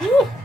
Woo.